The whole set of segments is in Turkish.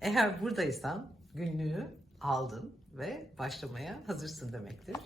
Eğer buradaysan günlüğü aldın ve başlamaya hazırsın demektir.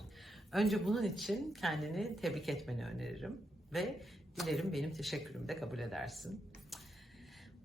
Önce bunun için kendini tebrik etmeni öneririm ve dilerim benim teşekkürümü de kabul edersin.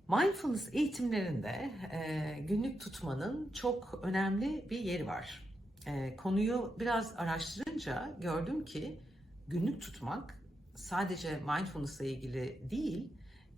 Mindfulness eğitimlerinde e, günlük tutmanın çok önemli bir yeri var. E, konuyu biraz araştırınca gördüm ki günlük tutmak sadece mindfulness ile ilgili değil,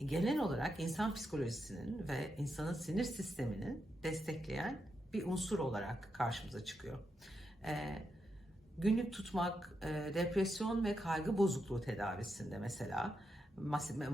genel olarak insan psikolojisinin ve insanın sinir sistemini destekleyen bir unsur olarak karşımıza çıkıyor. E, günlük tutmak e, depresyon ve kaygı bozukluğu tedavisinde mesela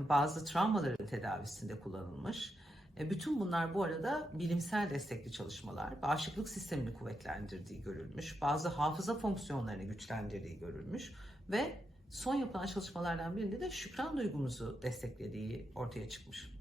bazı travmaların tedavisinde kullanılmış. E, bütün bunlar bu arada bilimsel destekli çalışmalar, bağışıklık sistemini kuvvetlendirdiği görülmüş, bazı hafıza fonksiyonlarını güçlendirdiği görülmüş ve son yapılan çalışmalardan birinde de şükran duygumuzu desteklediği ortaya çıkmış.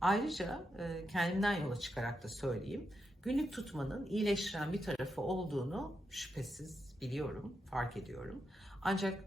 Ayrıca e, kendimden yola çıkarak da söyleyeyim, günlük tutmanın iyileştiren bir tarafı olduğunu şüphesiz biliyorum, fark ediyorum. Ancak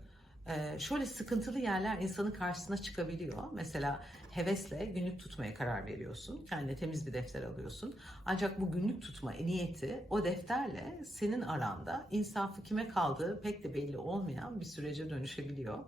şöyle sıkıntılı yerler insanın karşısına çıkabiliyor. Mesela hevesle günlük tutmaya karar veriyorsun. Kendine temiz bir defter alıyorsun. Ancak bu günlük tutma niyeti o defterle senin aranda insafı kime kaldığı pek de belli olmayan bir sürece dönüşebiliyor.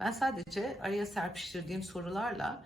Ben sadece araya serpiştirdiğim sorularla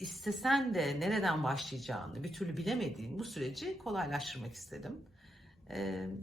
istesen de nereden başlayacağını bir türlü bilemediğin bu süreci kolaylaştırmak istedim.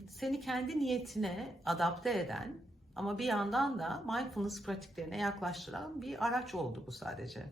Seni kendi niyetine adapte eden ama bir yandan da mindfulness pratiklerine yaklaştıran bir araç oldu bu sadece.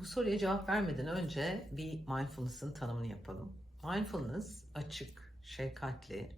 Bu soruya cevap vermeden önce bir mindfulness'ın tanımını yapalım. Mindfulness açık, şefkatli,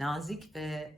nazik ve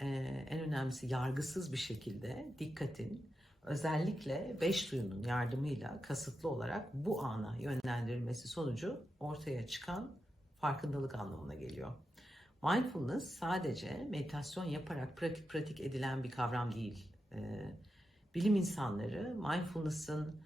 en önemlisi yargısız bir şekilde dikkatin özellikle beş duyunun yardımıyla kasıtlı olarak bu ana yönlendirilmesi sonucu ortaya çıkan farkındalık anlamına geliyor. Mindfulness sadece meditasyon yaparak pratik pratik edilen bir kavram değil. Ee, bilim insanları mindfulness'ın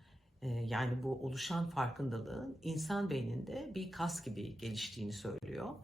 e, yani bu oluşan farkındalığın insan beyninde bir kas gibi geliştiğini söylüyor.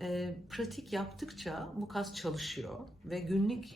Ee, pratik yaptıkça bu kas çalışıyor ve günlük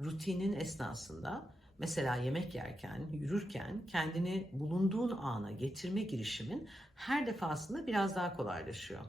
rutinin esnasında mesela yemek yerken, yürürken kendini bulunduğun ana getirme girişimin her defasında biraz daha kolaylaşıyor.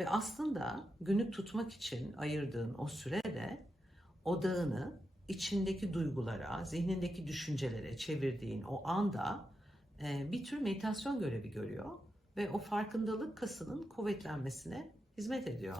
Ve aslında günlük tutmak için ayırdığın o sürede odağını içindeki duygulara, zihnindeki düşüncelere çevirdiğin o anda e, bir tür meditasyon görevi görüyor ve o farkındalık kasının kuvvetlenmesine hizmet ediyor.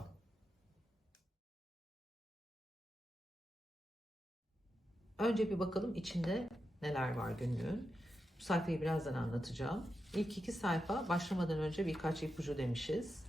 Önce bir bakalım içinde neler var günlüğün. Bu sayfayı birazdan anlatacağım. İlk iki sayfa başlamadan önce birkaç ipucu demişiz.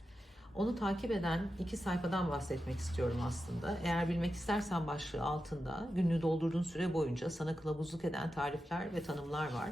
Onu takip eden iki sayfadan bahsetmek istiyorum aslında. Eğer bilmek istersen başlığı altında günlüğü doldurduğun süre boyunca sana kılavuzluk eden tarifler ve tanımlar var.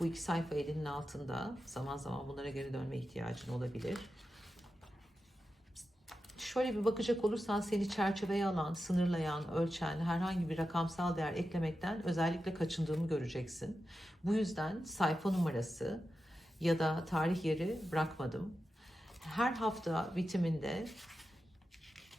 Bu iki sayfa elinin altında. Zaman zaman bunlara geri dönme ihtiyacın olabilir. Şöyle bir bakacak olursan seni çerçeveye alan, sınırlayan, ölçen herhangi bir rakamsal değer eklemekten özellikle kaçındığımı göreceksin. Bu yüzden sayfa numarası ya da tarih yeri bırakmadım her hafta bitiminde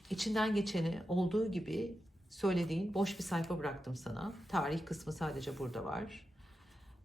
içinden geçeni olduğu gibi söylediğin boş bir sayfa bıraktım sana. Tarih kısmı sadece burada var.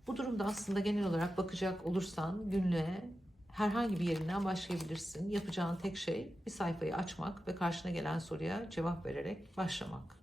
Bu durumda aslında genel olarak bakacak olursan günlüğe herhangi bir yerinden başlayabilirsin. Yapacağın tek şey bir sayfayı açmak ve karşına gelen soruya cevap vererek başlamak.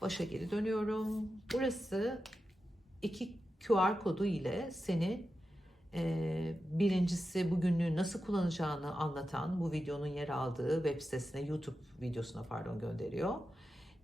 Başa geri dönüyorum. Burası iki QR kodu ile seni birincisi bugünlüğü nasıl kullanacağını anlatan bu videonun yer aldığı web sitesine, YouTube videosuna pardon gönderiyor.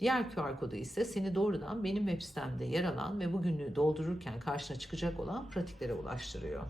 Diğer QR kodu ise seni doğrudan benim web sitemde yer alan ve bugünlüğü doldururken karşına çıkacak olan pratiklere ulaştırıyor.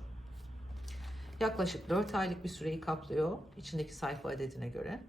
Yaklaşık 4 aylık bir süreyi kaplıyor içindeki sayfa adedine göre.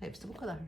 Hepsi bu kadar.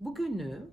Bugünlüğü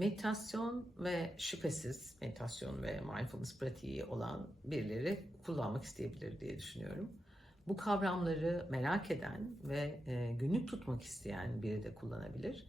Meditasyon ve şüphesiz meditasyon ve mindfulness pratiği olan birileri kullanmak isteyebilir diye düşünüyorum. Bu kavramları merak eden ve e, günlük tutmak isteyen biri de kullanabilir.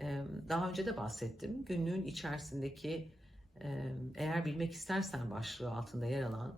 E, daha önce de bahsettim. Günlüğün içerisindeki e, eğer bilmek istersen başlığı altında yer alan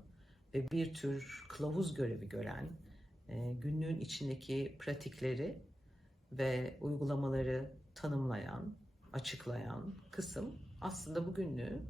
ve bir tür kılavuz görevi gören günlüğün içindeki pratikleri ve uygulamaları tanımlayan açıklayan kısım aslında bu günlüğü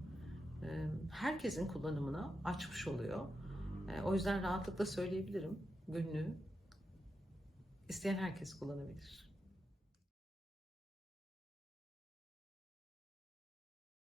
e, herkesin kullanımına açmış oluyor. E, O yüzden rahatlıkla söyleyebilirim günlüğü isteyen herkes kullanabilir.